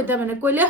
কইতে মানে কইলে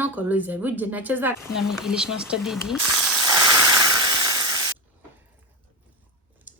নকল হয়ে যায় বুঝছেন? আচ্ছা যাক আমি ইলিশ মাছটা দিয়ে দিই।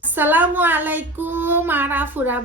আসসালামু আলাইকুম আর আফুরা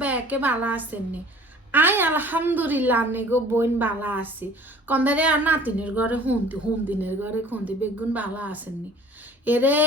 ব্যাকে ভালো আছেন নি? আই আলহামদুলিল্লাহ গো বোন ভালো আছি। কন্দারে আর নাতিনের ঘরে হুন্তি হুন্দিনের ঘরে খুন্তি বেগুন ভালো আছেন নি? এরে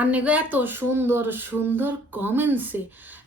আন্নে গো এত সুন্দর সুন্দর কমেন্টসে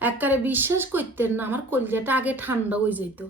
একবারে বিশ্বাস করতেন না আমার কলজাটা আগে ঠান্ডা হয়ে যেত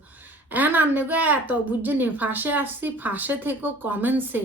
এন আন্নে গো এত বুঝছেন ফাঁসে আসছি ফাঁসে থেকেও কমেন্টসে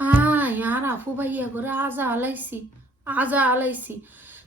হ্যাঁ আর আফু ভাইয়া করে আজা আলাইছি আজা আলাইছি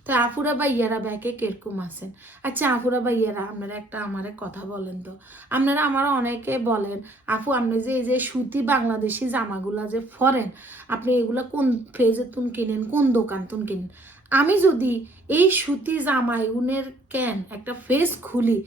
তো আফুরা ভাইয়ারা ব্যাকে কীরকম আছেন আচ্ছা আফুরা ভাইয়ারা আপনারা একটা আমারে কথা বলেন তো আপনারা আমার অনেকে বলেন আপু আপনি যে এই যে সুতি বাংলাদেশি জামাগুলা যে ফরেন আপনি এগুলা কোন ফেজে তুন কিনেন কোন দোকান তুন কিনেন আমি যদি এই সুতি জামা এগুনের কেন একটা ফেস খুলি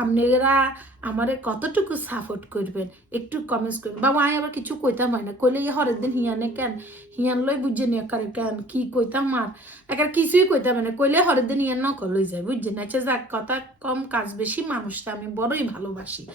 আপনারা আমারে কতটুকু সাপোর্ট করবেন? একটু কমেন্টস করবেন। বাবা, আমি আবার কিছু কইতাম হয় না। কইলে হরের দিন হিয়ানে কেন? হিয়ান লই বুঝছে নি একারে কেন? কি কইতাম মার একার কিছুই কইতাম না। কইলে হরের দিন হিয়ান নকল লই যায় বুঝছেন আচ্ছা যাক, কথা কম কাজ বেশি মানুষটা আমি বড়ই ভালোবাসি।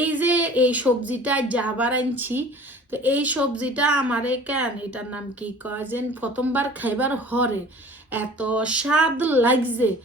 এই যে এই সবজিটা যাবার আনছি, তো এই সবজিটা আমারে কেন? এটার নাম কি কয় যেন? প্রথমবার খাইবার হরে। এত স্বাদ লাগছে।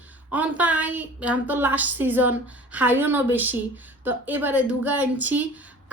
অন্তাই এখন তো লাস্ট সিজন হাইও ন বেশি। তো এবারে দুগা আনছি,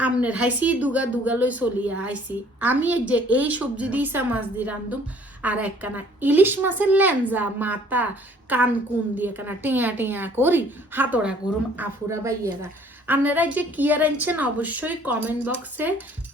আমনের হাইছি, দুগা দুগা লই চলিয়া হাইছি আমি যে এই সবজি দিয়েছা মাছ দিয়ে রান্ধুম, আর একখানা ইলিশ মাছের লেঞ্জা মাথা, কান, কুন দিয়ে কানা টেঁয়া টেঁয়া করি, হাতড়া করুম আফুরা বাইয়ারা আপনারা যে কি আর আনছেন অবশ্যই কমেন্ট বক্সে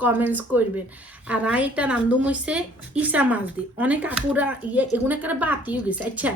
কমেন্টস করবেন। আর এটা রান্ধুম হইছে ইসা মাছ দিয়ে অনেক আপুরা ইয়ে এগুলো একটা বাতিও গেছে। আচ্ছা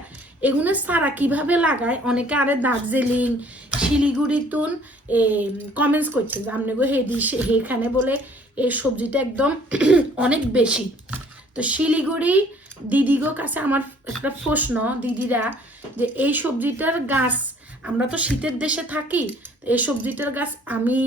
এগুলো সারা কীভাবে লাগায়? অনেকে আরে দার্জিলিং, শিলিগুড়ি তুন কমেন্টস করছে যে আপনি গো হে ডিশ এখানে বলে এই সবজিটা একদম অনেক বেশি। তো শিলিগুড়ি দিদিগো কাছে আমার একটা প্রশ্ন, দিদিরা, যে এই সবজিটার গাছ আমরা তো শীতের দেশে থাকি, এই সবজিটার গাছ আমি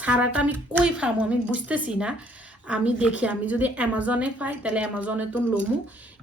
সারাটা আমি কই ফামো আমি বুঝতেছি না। আমি দেখি, আমি যদি অ্যামাজনে পাই, তাহলে অ্যামাজনে তো লমু।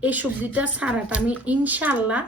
এই সবজিটা সারাটা আমি ইনশাল্লাহ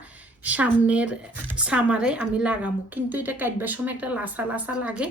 সামনের সামারে আমি লাগামু। কিন্তু এটা কাটবার সময় একটা লাসা লাসা লাগে।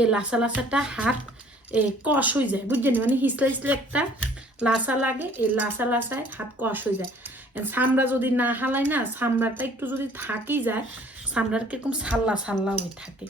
এই লাসা লাসাটা হাত, এ, কষ হয়ে যায় বুঝছেন মানে হিসলে হিসলে একটা লাসা লাগে, এই লাসা লাসায় হাত কষ হয়ে যায়। সামরা যদি না হালাই না সামরাটা একটু যদি থাকি যায় সামরার কীরকম সাল্লা সাল্লা হয়ে থাকে।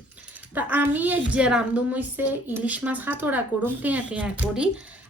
তা আমি যে রান্ধুম হইছে ইলিশ মাছ হাতড়া করুম টেঁয়া টেঁয়া করি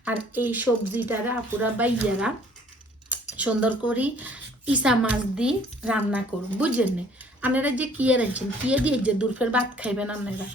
আর এই সবজিটারা আপুরা বাইয়ারা সুন্দর করি ইসা মাছ দিয়ে রান্না করুন বুঝছেন না আপনারা যে কিয়ে রাখছেন কিয়ে দিয়ে যে দুর্ফের ভাত খাইবেন আপনারা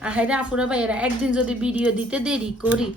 আহাইরা আপুরা ভাইয়েরা একদিন যদি ভিডিও দিতে দেরি করি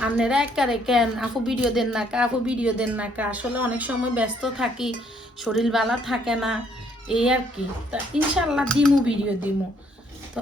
আপনারা একারে কেন, আপু ভিডিও দেন না কা আপু ভিডিও দেন না কা আসলে অনেক সময় ব্যস্ত থাকি শরীর বালা থাকে না এই আর কি। তা ইনশাল্লাহ দিমু ভিডিও দিমু। তো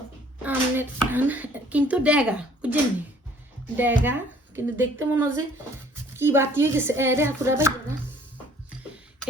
কিন্তু ড্যাগা বুঝছেন নি? ড্যাগা কিন্তু দেখতে মনে হয় যে কি বাতি হয়ে গেছে। এ রে আপুরা ভাইয়ারা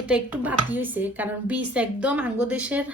এটা একটু বাতি হয়েছে কারণ বীজ একদম আঙ্গ দেশের,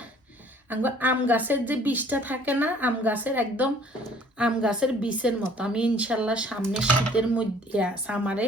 আঙ্গ আম গাছের যে বিষটা থাকে না, আম গাছের একদম আম গাছের বিষের মতো। আমি ইনশাল্লাহ সামনে শীতের মধ্যে সামারে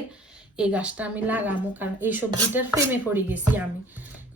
এই গাছটা আমি লাগামো, কারণ এই সবজিটার ফেমে পড়ে গেছি আমি।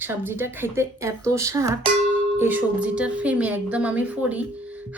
সবজিটা খাইতে এত স্বাদ, এই সবজিটার ফেমে একদম আমি পড়ি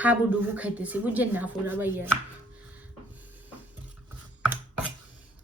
হাবুডুবু খাইতেছি, বুঝছেন না, ফুরা ভাইয়া?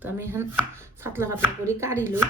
তো আমি এখন ফাতলা ফাতলা করে কাড়িলো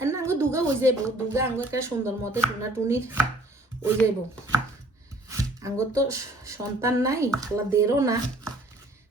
আর না আঙ্গো দুগা হয়ে যাইব, দুগা আঙ্গো একটা সুন্দর মতে টুনা টুনির হয়ে যাইব। আঙ্গো তো সন্তান নাই দেরও না।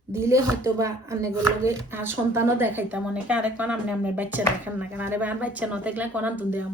দিলে হয়তো বা আনেগুলো লগে আর সন্তানও দেখাইতাম অনেকে আরেক কোন আপনি আপনার বাচ্চা দেখান না কেন? আরে ভাই, আর বাচ্চা না দেখলে কোনান তুন দেয়াম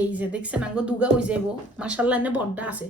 এই যে দেখছেন, আঙ্গো দুগা হয়ে যাব মাসাল্লাহ এনে বড্ডা আছে।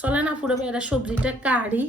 চলে না পুরো এরা সবজিটা কাড়ি।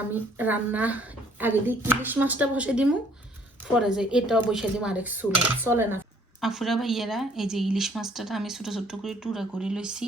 আমি রান্না আগে দিই ইলিশ মাছটা বসে দিমু, পরে যে এটাও বসে দিমু আরেক চুলে চলে না। আফুরা ভাইয়েরা, এই যে ইলিশ মাছটা আমি ছোটো ছোটো করে টুরা করে লইছি।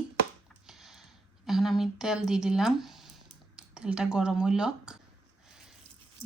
এখন আমি তেল দিয়ে দিলাম। তেলটা গরম হইলক।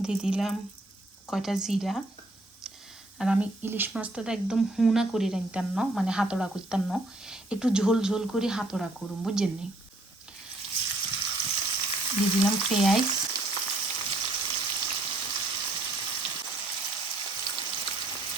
দিয়ে দিলাম কয়টা জিরা। আর আমি ইলিশ মাছটা একদম হুনা করে রাখতাম ন মানে হাতড়া করতাম ন। একটু ঝোল ঝোল করে হাতড়া করুন বুঝছেন নি? দিয়ে দিলাম পেঁয়াজ।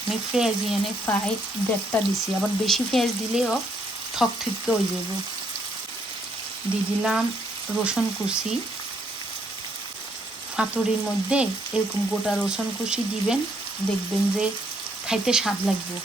আমি পেঁয়াজ এনে ফ্রাই দেড়টা দিছি, আবার বেশি পেঁয়াজ দিলেও থক থুককে হয়ে যাব। দিয়ে দিলাম রসুন কুচি। হাতুড়ির মধ্যে এরকম গোটা রসুন কুচি দিবেন, দেখবেন যে খাইতে স্বাদ লাগবে।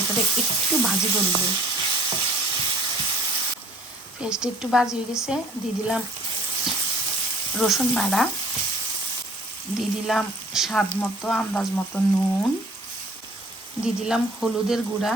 এটাতে একটু ভাজি করব পেস্ট একটু ভাজি হয়ে গেছে, দিয়ে দিলাম রসুন বাড়া দিয়ে দিলাম স্বাদ মতো, আন্দাজ মতো নুন। দিয়ে দিলাম হলুদের গুঁড়া।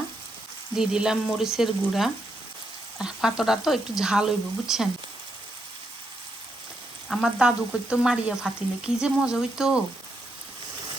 দিয়ে দিলাম মরিচের গুঁড়া। পাতটা তো একটু ঝাল হইব, বুঝছেন? আমার দাদু করতো মারিয়া ফাতিলে, কি যে মজা হইতো?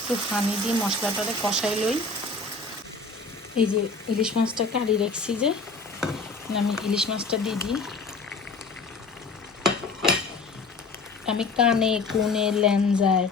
তো পানি দিয়ে মশলাটারে কষাই লই। এই যে ইলিশ মাছটা কারি রাখছি যে আমি ইলিশ মাছটা দিয়ে দিই। আমি কানে কোনে লেঞ্জায়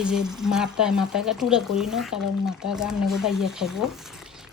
এই যে মাথায় মাথাকে টুরা করি না, কারণ মাথা রান্নাকে বাইয়া খাইব।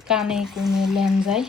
কানে কোনে লেঞ্জায়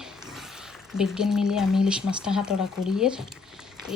বিজ্ঞান মিলিয়ে আমি ইলিশ মাছটা হাতড়া করি এর।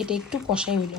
এটা একটু কষাই হইল।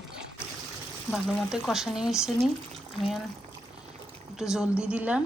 ভালো মতো কষানি হয়েছে নি। আমি একটু জলদি দিলাম।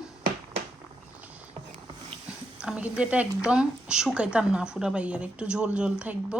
আমি কিন্তু এটা একদম শুকাইতাম না ফুরা বাইয়ার একটু ঝোল ঝোল থাকব।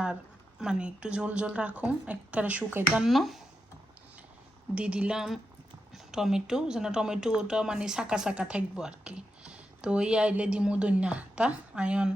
আর মানে একটু ঝোল ঝোল রাখুন একবারে শুকাইতাম না। দিয়ে দিলাম টমেটো, যেন টমেটো ওটা মানে সাকা সাকা থাকব আর কি। তো ওই আইলে দিমু দন্যা তা আয়ন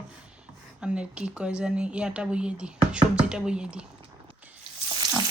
মানে কি কয় জানি, ইয়াটা বইয়ে দিই সবজিটা বইয়ে দিই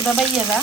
আপুরা ভাইয়ারা,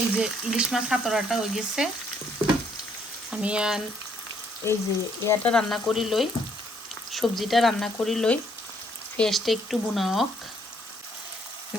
এই যে ইলিশ মাছ হাতড়াটা হয়ে গেছে। আমি আন এই যে ইয়াটা রান্না করি লই, সবজিটা রান্না করি লই পেঁয়াজটা একটু বোনা হোক।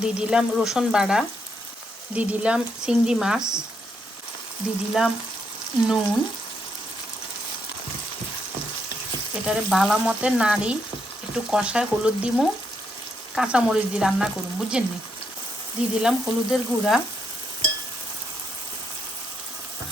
দিয়ে দিলাম রসুন বাড়া, দিয়ে দিলাম চিংড়ি মাছ, দিয়ে দিলাম নুন। এটারে ভালো মতে নাড়ি, একটু কষায় হলুদ দিমু, কাঁচামরিচ দিয়ে রান্না করুন বুঝছেন নি? দিয়ে দিলাম হলুদের গুঁড়া।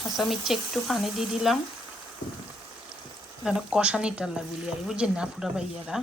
হাসা মির্চে একটু পানি দিয়ে দিলাম। যেন কষানিটার লাগলি আর বুঝছেন না ফুটা ভাইয়ারা?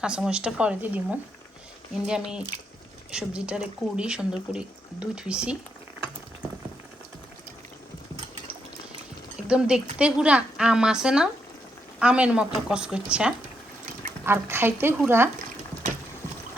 কাঁচামরিচটা পরে দিয়ে দিমু কিন্তু আমি সবজিটারে কুড়ি, সুন্দর করে দুই থুইছি। একদম দেখতে হুরা আম আছে না? আমের মতো কস করছে। আর খাইতে হুরা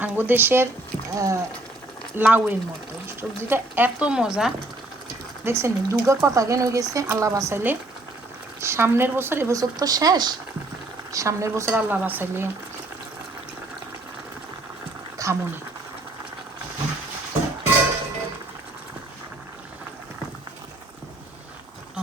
আঙ্গু দেশের লাউয়ের মতো। সবজিটা এত মজা। দেখছেন দুগা কথা কেন গেছে? আল্লাহ বাঁচাইলে সামনের বছর, এবছর তো শেষ। সামনের বছর আল্লাহ বাঁচাইলে খামুনি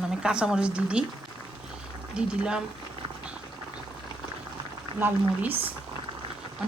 আমি কাঁচামরিচ দিয়ে দিই দিয়ে দিলাম। লাল মরিচ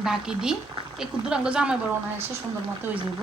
ঢাকি দিই এই কুদ্দুরাঙ্গ জামাই বড় না, এসে সুন্দর মতো হয়ে যাব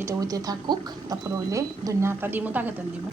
এটা হইতে থাকুক, তারপরে হইলে ধনিয়া হাতা দিব তাকে তেল দিব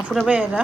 আপুরা ভাইয়েরা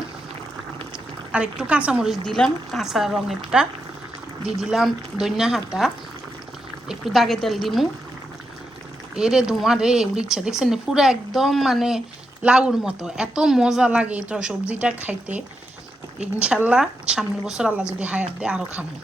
আর একটু কাঁচামরিচ দিলাম, কাঁচা রঙেরটা দিয়ে দিলাম ধনিয়া হাতা। একটু দাগে তেল দিমু। এরে ধোঁয়া রে উড়িচ্ছা দেখছেন না? পুরো একদম মানে লাউর মতো। এত মজা লাগে তো সবজিটা খাইতে। ইনশাল্লাহ সামনের বছর আল্লাহ যদি হায়াত দেয় আরও খামো।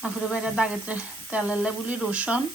তারপরে বাইরে দাগেতে তেলালে বলি রসুন,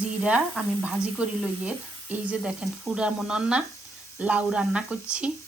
জিরা আমি ভাজি করি লইয়ের এই যে দেখেন পুরা মনন না লাউ রান্না করছি।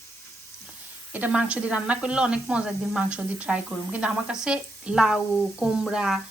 এটা মাংস দিয়ে রান্না করলে অনেক মজা, একদিন মাংস দিয়ে ট্রাই করুন কিন্তু আমার কাছে লাউ, কুমড়া,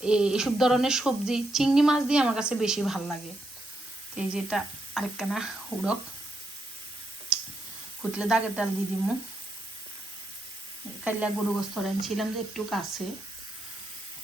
এ- এসব ধরনের সবজি, চিংড়ি মাছ দিয়ে আমার কাছে বেশি ভালো লাগে। এই যেটা আরেকখানা হুড়ক। হুতলে দাগের তেল দিয়ে দিমু। কাইলা গরু গোস্ত ছিলাম যে একটু কাছে।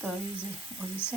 তো এই যে হয়েছে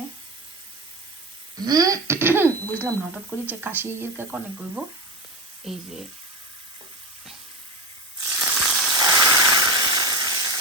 বুঝলাম না, হঠাৎ করে যে কাশি ইয়ের কাকে অনেক করব এই যে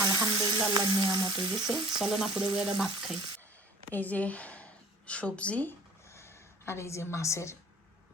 আলহামদুলিল্লাহ আল্লাহ নিয়ামত হয়ে গেছে। চলো না, পুরো বেড়া ভাত খাই। এই যে সবজি আর এই যে মাছের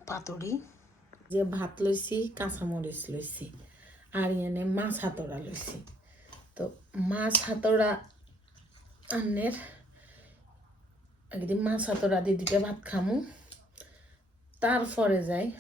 পাতুড়ি যে ভাত লইছি, কাঁচামরিচ লইছি, আর এনে মাছ হাতড়া লইছি। মাছ হাতড়া আন্নের একদিন মাছ হাতড়া দিদিকে ভাত খামু। তারপরে যাই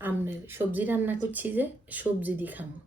আমনের সবজি রান্না করছি যে সবজি দি খামু।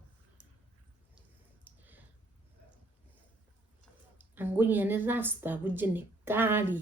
আঙ্গু ইয়ানের রাস্তা বুঝছেন গাড়ি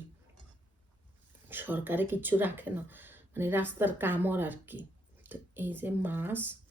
সরকারে কিছু রাখে না। মানে রাস্তার কামর আর কি? তো এই যে মাছ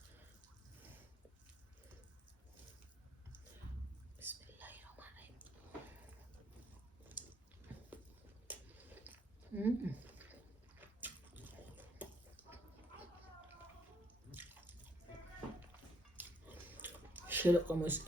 সেরকম হয়েছে।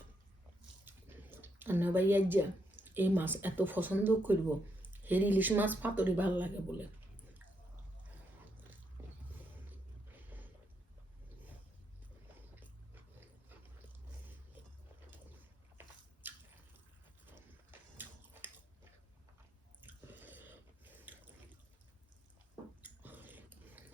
রান্না ভাইয়া যা এই মাছ এত পছন্দ করব হে ইলিশ মাছ পাতরি ভালো লাগে বলে।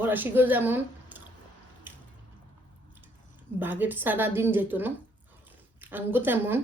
ফরাসিকেও যেমন বাঘের সারা দিন যেত না আঙ্গো তেমন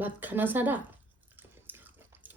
ভাতখানা সারা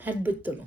হ্যাট বেরত না।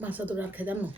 মাছা তোর আর খেতাম না।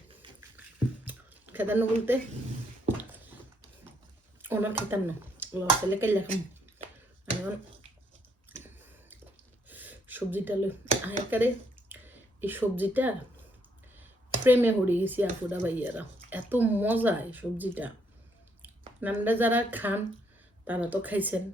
খেতাম না বলতে ওনার খেতাম না। লস ছেলে কেলে খাম। আমি সবজিটা লই আয়কারে এই সবজিটা প্রেমে হরে গেছি আপুরা ভাইয়ারা। এত মজা এই সবজিটা। নামটা যারা খান, তারা তো খাইছেন।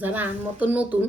যারা আন মতো নতুন,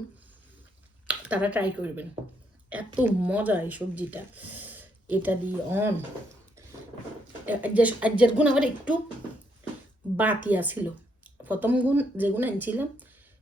তারা ট্রাই করবেন। এত মজা এই সবজিটা। এটা দিয়ে অন। আজ্যের গুণ আবার একটু বাতিয়া ছিল প্রথম গুণ যেগুলো আনছিলাম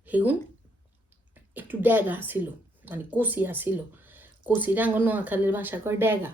সেগুন একটু ড্যাগা ছিল মানে কষি আসিল কষি রাঙ্গ নোয়াখালীর ভাষা কয় ড্যাগা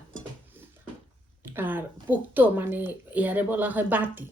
আর পোক্ত মানে এয়ারে বলা হয় বাতি।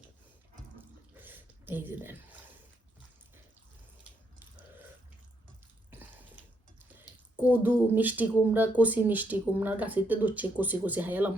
এই যে দেন। কদু মিষ্টি কুমড়া কষি মিষ্টি কুমড়ার গাছিতে ধরছে কষি কষি হাইলাম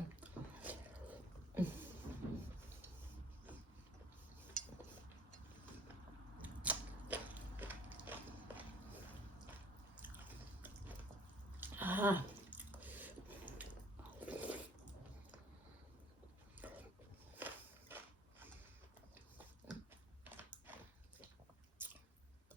আহা।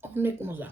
অনেক মজা।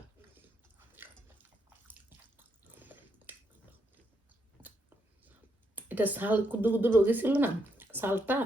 এটা শাল কুদু কুদু রোগে ছিল না শালটা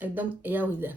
একদম ইয়া হয়ে যায়।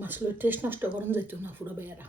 মাছগুলোর টেস্ট নষ্ট করুন যেত না পুরো বেয়ারা।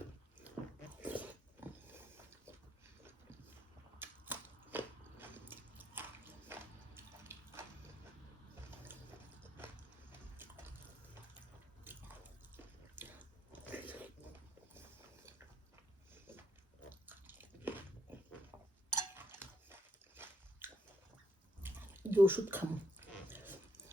ওষুধ খামো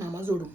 নামাজ ওড়ুম।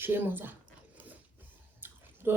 সে মজা তো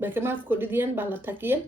বেকে মাফ করে দিয়েন ভালো থাকিয়েন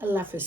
আল্লাহ হাফেজ